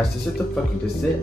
Üniversitesi Tıp Fakültesi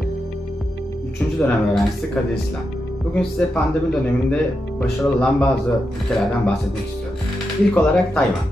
3. dönem öğrencisi Kadir İslam. Bugün size pandemi döneminde başarılı olan bazı ülkelerden bahsetmek istiyorum. İlk olarak Tayvan.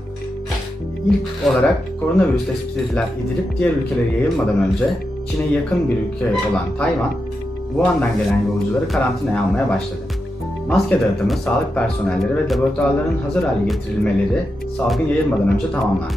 İlk olarak koronavirüs tespit edilip diğer ülkelere yayılmadan önce Çin'e yakın bir ülke olan Tayvan, Wuhan'dan gelen yolcuları karantinaya almaya başladı. Maske dağıtımı, sağlık personelleri ve laboratuvarların hazır hale getirilmeleri salgın yayılmadan önce tamamlandı.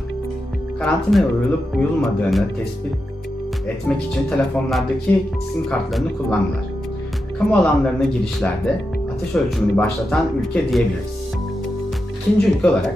Karantinaya uyulup uyulmadığını tespit etmek için telefonlardaki sim kartlarını kullandılar. Kamu alanlarına girişlerde ateş ölçümünü başlatan ülke diyebiliriz. İkinci ülke olarak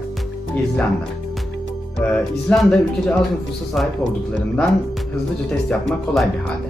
İzlanda. Ee, İzlanda ülkece az nüfusa sahip olduklarından hızlıca test yapmak kolay bir halde.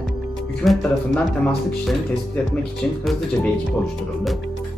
Hükümet tarafından temaslı kişilerini tespit etmek için hızlıca bir ekip oluşturuldu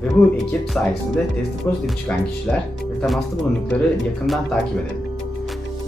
ve bu ekip sayesinde testi pozitif çıkan kişiler ve temaslı bulundukları yakından takip edildi.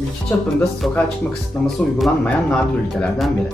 Ülke çapında sokağa çıkma kısıtlaması uygulanmayan nadir ülkelerden biri.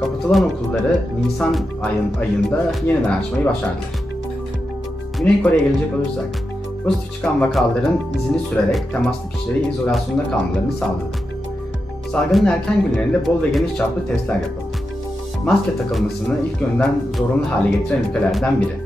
Kapatılan okulları Nisan ayın ayında yeniden açmayı başardılar. Güney Kore'ye gelecek olursak, pozitif çıkan vakaların izini sürerek temaslı kişileri izolasyonda kalmalarını sağladı. Salgının erken günlerinde bol ve geniş çaplı testler yapıldı. Maske takılmasını ilk günden zorunlu hale getiren ülkelerden biri.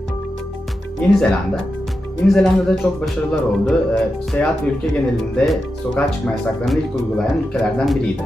Yeni Zelanda. Yeni Zelanda'da çok başarılar oldu. Ee, seyahat ve ülke genelinde sokağa çıkma yasaklarını ilk uygulayan ülkelerden biriydi.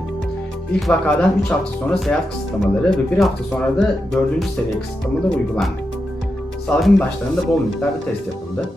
İlk vakadan 3 hafta sonra seyahat kısıtlamaları ve 1 hafta sonra da 4. seviye kısıtlamalar uygulandı. Salgın başlarında bol miktarda test yapıldı.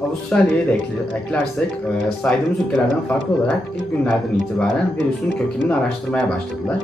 Avustralya'yı da ekle- eklersek e, saydığımız ülkelerden farklı olarak ilk günlerden itibaren virüsün kökenini araştırmaya başladılar.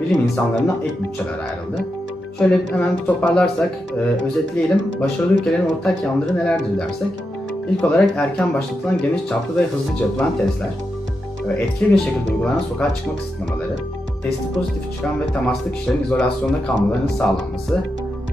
Bilim insanlarına ek bütçeler ayrıldı. Şöyle hemen toparlarsak, e, özetleyelim. Başarılı ülkelerin ortak yanları nelerdir dersek, ilk olarak erken başlatılan geniş çaplı ve hızlıca yapılan testler, e, etkili bir şekilde uygulanan sokağa çıkma kısıtlamaları, testi pozitif çıkan ve temaslı kişilerin izolasyonda kalmalarının sağlanması,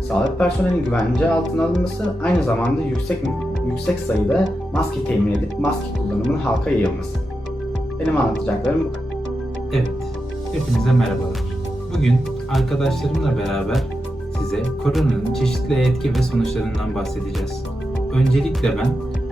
sağlık personelinin güvence altına alınması, aynı zamanda yüksek yüksek sayıda maske temin edip maske kullanımının halka yayılması. Benim anlatacaklarım bu. Evet, hepinize merhabalar. Bugün arkadaşlarımla beraber size koronanın çeşitli etki ve sonuçlarından bahsedeceğiz. Öncelikle ben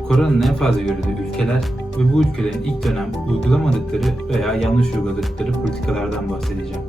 koronanın en fazla görüldüğü ülkeler ve bu ülkelerin ilk dönem uygulamadıkları veya yanlış uyguladıkları politikalardan bahsedeceğim.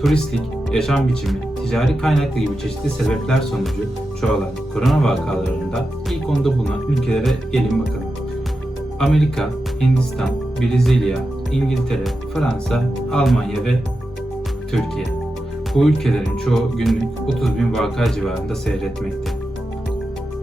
Turistlik, yaşam biçimi, ticari kaynaklı gibi çeşitli sebepler sonucu çoğalan korona vakalarında ilk onda bulunan ülkelere gelin bakalım. Amerika, Hindistan, Brezilya, İngiltere, Fransa, Almanya ve Türkiye. Bu ülkelerin çoğu günlük 30 bin vaka civarında seyretmekte.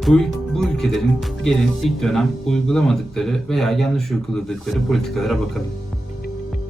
Bu, bu ülkelerin gelin ilk dönem uygulamadıkları veya yanlış uyguladıkları politikalara bakalım.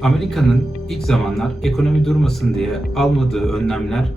Amerika'nın ilk zamanlar ekonomi durmasın diye almadığı önlemler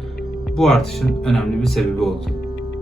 bu artışın önemli bir sebebi oldu.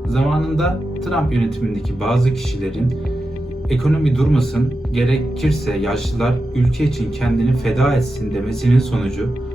Zamanında Trump yönetimindeki bazı kişilerin ekonomi durmasın, gerekirse yaşlılar ülke için kendini feda etsin demesinin sonucu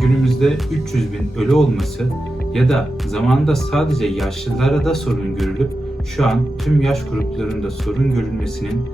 günümüzde 300 bin ölü olması ya da zamanında sadece yaşlılara da sorun görülüp şu an tüm yaş gruplarında sorun görülmesinin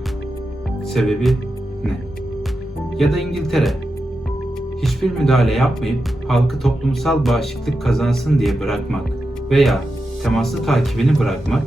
sebebi ne? Ya da İngiltere hiçbir müdahale yapmayıp halkı toplumsal bağışıklık kazansın diye bırakmak veya temaslı takibini bırakmak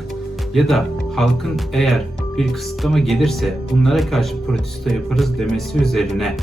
ya da halkın eğer bir kısıtlama gelirse bunlara karşı protesto yaparız demesi üzerine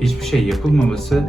hiçbir şey yapılmaması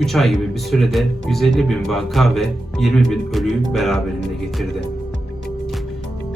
3 ay gibi bir sürede 150 bin vaka ve 20 bin ölüyü beraberinde getirdi.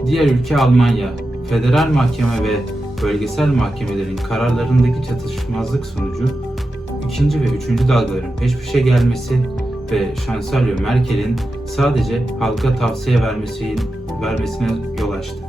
Diğer ülke Almanya, federal mahkeme ve bölgesel mahkemelerin kararlarındaki çatışmazlık sonucu ikinci ve üçüncü dalgaların peş peşe gelmesi ve Şansölye Merkel'in sadece halka tavsiye vermesi, vermesine yol açtı.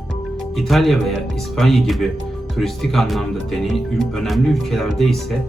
İtalya veya İspanya gibi turistik anlamda deney önemli ülkelerde ise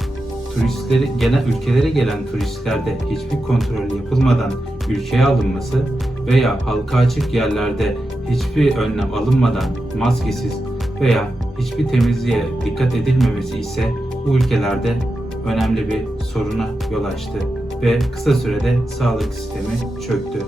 turistleri gelen ülkelere gelen turistlerde hiçbir kontrol yapılmadan ülkeye alınması veya halka açık yerlerde hiçbir önlem alınmadan maskesiz veya hiçbir temizliğe dikkat edilmemesi ise bu ülkelerde önemli bir soruna yol açtı ve kısa sürede sağlık sistemi çöktü.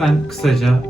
Ben kısaca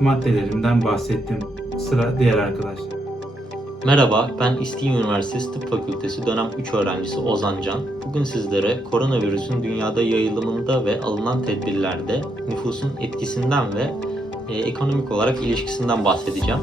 maddelerimden bahsettim. Sıra diğer arkadaşlar. Merhaba, ben İstinye Üniversitesi Tıp Fakültesi dönem 3 öğrencisi Ozan Can. Bugün sizlere koronavirüsün dünyada yayılımında ve alınan tedbirlerde nüfusun etkisinden ve e, ekonomik olarak ilişkisinden bahsedeceğim.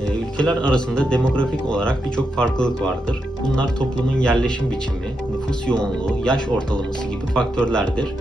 Ee, ülkeler arasında demografik olarak birçok farklılık vardır. Bunlar toplumun yerleşim biçimi, nüfus yoğunluğu, yaş ortalaması gibi faktörlerdir.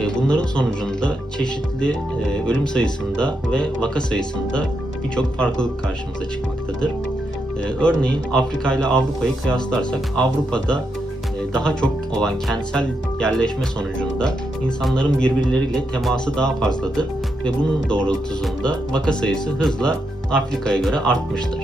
Ee, bunların sonucunda çeşitli e, ölüm sayısında ve vaka sayısında birçok farklılık karşımıza çıkmaktadır. Ee, örneğin Afrika ile Avrupa'yı kıyaslarsak Avrupa'da e, daha çok olan kentsel yerleşme sonucunda insanların birbirleriyle teması daha fazladır ve bunun doğrultusunda vaka sayısı hızla Afrika'ya göre artmıştır.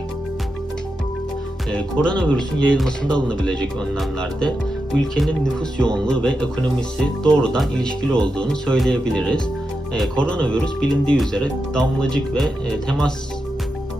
Ee, Koronavirüsün yayılmasında alınabilecek önlemlerde ülkenin nüfus yoğunluğu ve ekonomisi doğrudan ilişkili olduğunu söyleyebiliriz. Ee, Koronavirüs bilindiği üzere damlacık ve e, temas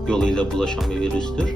yoluyla bulaşan bir virüstür.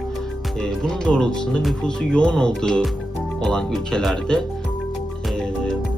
Ee, Bunun doğrultusunda nüfusu yoğun olduğu olan ülkelerde e,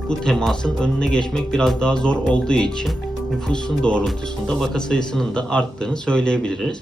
bu temasın önüne geçmek biraz daha zor olduğu için nüfusun doğrultusunda vaka sayısının da arttığını söyleyebiliriz.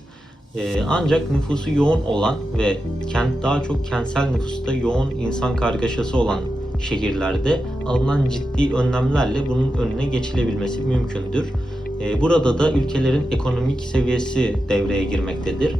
Ee, ancak nüfusu yoğun olan ve kent daha çok kentsel nüfusta yoğun insan kargaşası olan şehirlerde alınan ciddi önlemlerle bunun önüne geçilebilmesi mümkündür. Ee, burada da ülkelerin ekonomik seviyesi devreye girmektedir.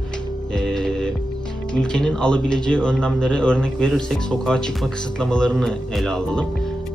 Ülkenin alabileceği önlemlere örnek verirsek sokağa çıkma kısıtlamalarını ele alalım.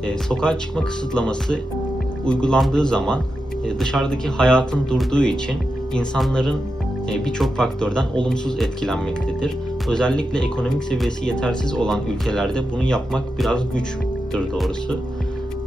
Ee, sokağa çıkma kısıtlaması uygulandığı zaman e, dışarıdaki hayatın durduğu için insanların e, birçok faktörden olumsuz etkilenmektedir. Özellikle ekonomik seviyesi yetersiz olan ülkelerde bunu yapmak biraz güçtür doğrusu.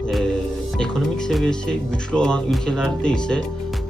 E, ekonomik seviyesi güçlü olan ülkelerde ise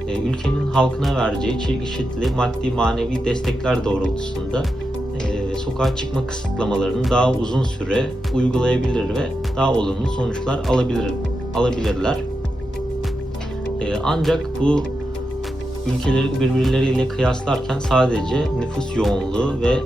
e, ülkenin halkına vereceği çeşitli maddi manevi destekler doğrultusunda e, sokağa çıkma kısıtlamalarını daha uzun süre uygulayabilir ve daha olumlu sonuçlar alabilir alabilirler. E, ancak bu ülkeleri birbirleriyle kıyaslarken sadece nüfus yoğunluğu ve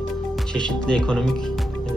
çeşitli ekonomik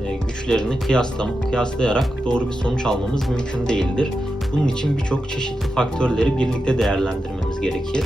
e, güçlerini kıyaslam kıyaslayarak doğru bir sonuç almamız mümkün değildir. Bunun için birçok çeşitli faktörleri birlikte değerlendirmemiz gerekir.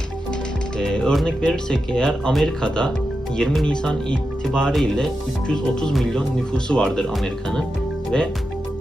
E, örnek verirsek eğer Amerika'da 20 Nisan itibariyle 330 milyon nüfusu vardır Amerika'nın ve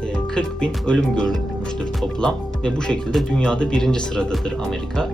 e, 40 bin ölüm görülmüştür toplam ve bu şekilde dünyada birinci sıradadır Amerika.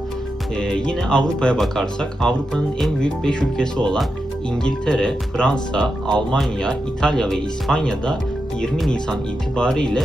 Ee, yine Avrupa'ya bakarsak Avrupa'nın en büyük 5 ülkesi olan İngiltere, Fransa, Almanya, İtalya ve İspanya'da 20 Nisan itibariyle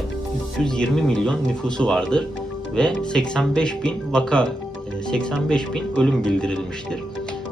320 milyon nüfusu vardır ve 85 bin vaka, e, 85 bin ölüm bildirilmiştir.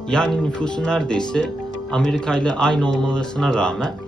Yani nüfusu neredeyse Amerika ile aynı olmasına rağmen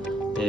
e,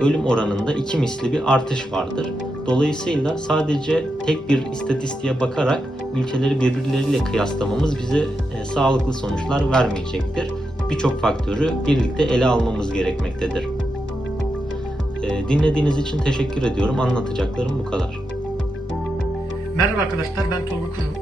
ölüm oranında iki misli bir artış vardır. Dolayısıyla sadece tek bir istatistiğe bakarak ülkeleri birbirleriyle kıyaslamamız bize e, sağlıklı sonuçlar vermeyecektir. Birçok faktörü birlikte ele almamız gerekmektedir. E, dinlediğiniz için teşekkür ediyorum. Anlatacaklarım bu kadar. Merhaba arkadaşlar, ben Tolga Kurum.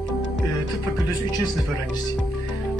Ee, Tıp Fakültesi 3. sınıf öğrencisiyim.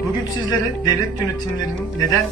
Bugün sizlere devlet yönetimlerinin neden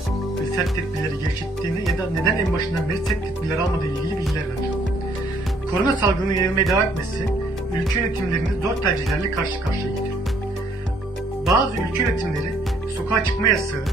sert tedbirleri gevşettiğini ya da neden en başından beri sert tedbirler almadığı ile ilgili bilgiler vereceğim. Korona salgının yayılmaya devam etmesi, ülke yönetimlerini zor tercihlerle karşı karşıya getiriyor. Bazı ülke yönetimleri sokağa çıkma yasağı,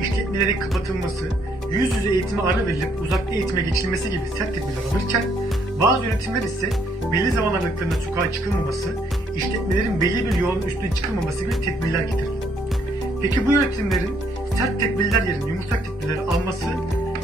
işletmelerin kapatılması, yüz yüze eğitime ara verilip uzakta eğitime geçilmesi gibi sert tedbirler alırken, bazı yönetimler ise belli zaman aralıklarında sokağa çıkılmaması, işletmelerin belli bir yolun üstüne çıkılmaması gibi tedbirler getirdi. Peki bu yönetimlerin sert tedbirler yerine yumuşak tedbirler alması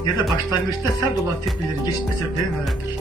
ya da başlangıçta sert olan tedbirleri geçitme sebepleri nelerdir?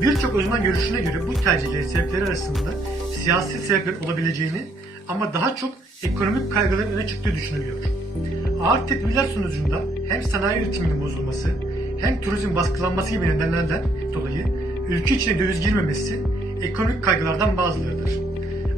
Birçok uzman görüşüne göre bu tercihlerin sebepleri arasında siyasi sebepler olabileceğini ama daha çok ekonomik kaygıların öne çıktığı düşünülüyor. Ağır tedbirler sonucunda hem sanayi üretiminin bozulması hem turizm baskılanması gibi nedenlerden dolayı ülke içine döviz girmemesi ekonomik kaygılardan bazılarıdır.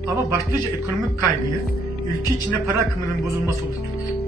Ama başlıca ekonomik kaygıyı ülke içinde para akımının bozulması oluşturur.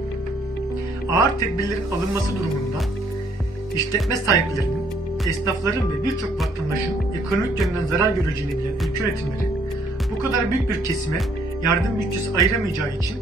Ağır tedbirlerin alınması durumunda işletme sahiplerinin, esnafların ve birçok vatandaşın ekonomik yönden zarar göreceğini bilen ülke yönetimleri bu kadar büyük bir kesime yardım bütçesi ayıramayacağı için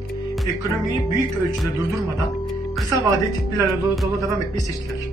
ekonomiyi büyük ölçüde durdurmadan kısa vadeli tedbirlerle dolu dolu devam etmeyi seçtiler.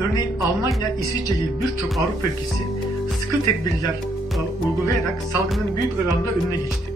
Örneğin Almanya, İsviçre gibi birçok Avrupa ülkesi sıkı tedbirler e, uygulayarak salgının büyük oranda önüne geçti.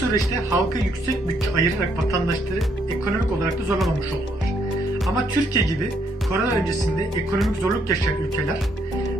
Süreçte halka yüksek bütçe ayırarak vatandaşları ekonomik olarak da zorlamamış oldular. Ama Türkiye gibi korona öncesinde ekonomik zorluk yaşayan ülkeler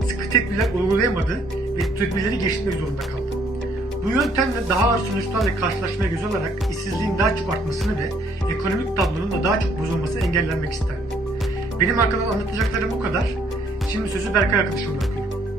sıkı tedbirler uygulayamadı ve tedbirleri geçirmek zorunda kaldı. Bu yöntemle daha ağır sonuçlarla karşılaşmaya göz olarak işsizliğin daha çok artmasını ve ekonomik tablonun da daha çok bozulması engellenmek istendi. Benim hakkında anlatacaklarım bu kadar. Şimdi sözü Berkay arkadaşıma bırakıyorum.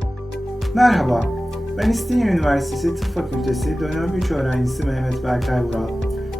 Merhaba, ben İstinye Üniversitesi Tıp Fakültesi dönem 3 öğrencisi Mehmet Berkay Vural.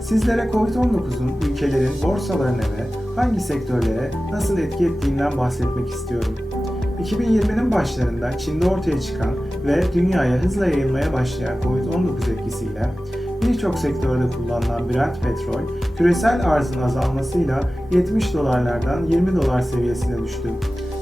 Sizlere COVID-19'un ülkelerin borsalarına ve hangi sektörlere nasıl etki ettiğinden bahsetmek istiyorum. 2020'nin başlarında Çin'de ortaya çıkan ve dünyaya hızla yayılmaya başlayan COVID-19 etkisiyle birçok sektörde kullanılan Brent petrol, küresel arzın azalmasıyla 70 dolarlardan 20 dolar seviyesine düştü.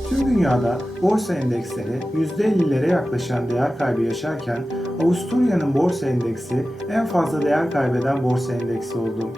Tüm dünyada borsa endeksleri %50'lere yaklaşan değer kaybı yaşarken Avusturya'nın borsa endeksi en fazla değer kaybeden borsa endeksi oldu.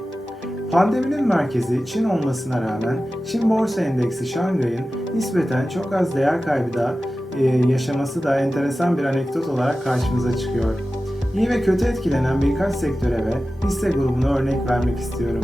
Pandeminin merkezi Çin olmasına rağmen Çin Borsa Endeksi Şangay'ın nispeten çok az değer kaybı da e, yaşaması da enteresan bir anekdot olarak karşımıza çıkıyor. İyi ve kötü etkilenen birkaç sektöre ve hisse grubuna örnek vermek istiyorum.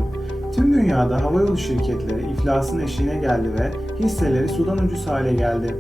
Tüm dünyada havayolu şirketleri iflasın eşiğine geldi ve hisseleri sudan ucuz hale geldi.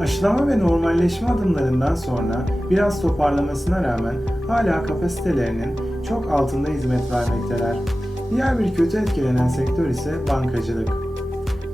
Aşılama ve normalleşme adımlarından sonra biraz toparlamasına rağmen hala kapasitelerinin çok altında hizmet vermekteler. Diğer bir kötü etkilenen sektör ise bankacılık.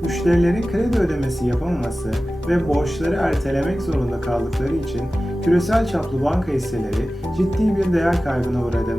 Müşterilerin kredi ödemesi yapamaması ve borçları ertelemek zorunda kaldıkları için küresel çaplı banka hisseleri ciddi bir değer kaybına uğradı.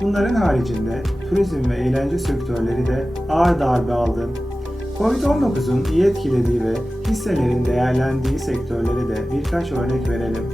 Bunların haricinde turizm ve eğlence sektörleri de ağır darbe aldı. Covid-19'un iyi etkilediği ve hisselerin değerlendiği sektörlere de birkaç örnek verelim.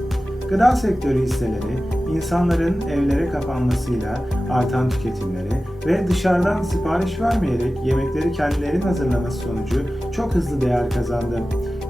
Gıda sektörü hisseleri, insanların evlere kapanmasıyla artan tüketimleri ve dışarıdan sipariş vermeyerek yemekleri kendilerinin hazırlaması sonucu çok hızlı değer kazandı.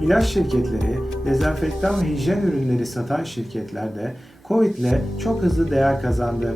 İlaç şirketleri, dezenfektan ve hijyen ürünleri satan şirketler de Covid ile çok hızlı değer kazandı.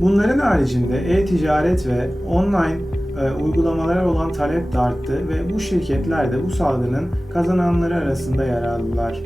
Bunların haricinde e-ticaret ve online e, uygulamalara olan talep de arttı ve bu şirketler de bu salgının kazananları arasında yer aldılar.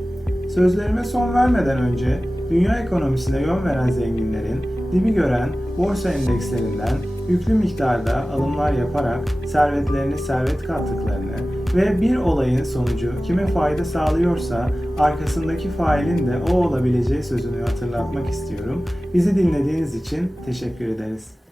Sözlerime son vermeden önce dünya ekonomisine yön veren zenginlerin dibi gören borsa endekslerinden yüklü miktarda alımlar yaparak servetlerini servet kattıklarını ve bir olayın sonucu kime fayda sağlıyorsa arkasındaki failin de o olabileceği sözünü hatırlatmak istiyorum. Bizi dinlediğiniz için teşekkür ederiz.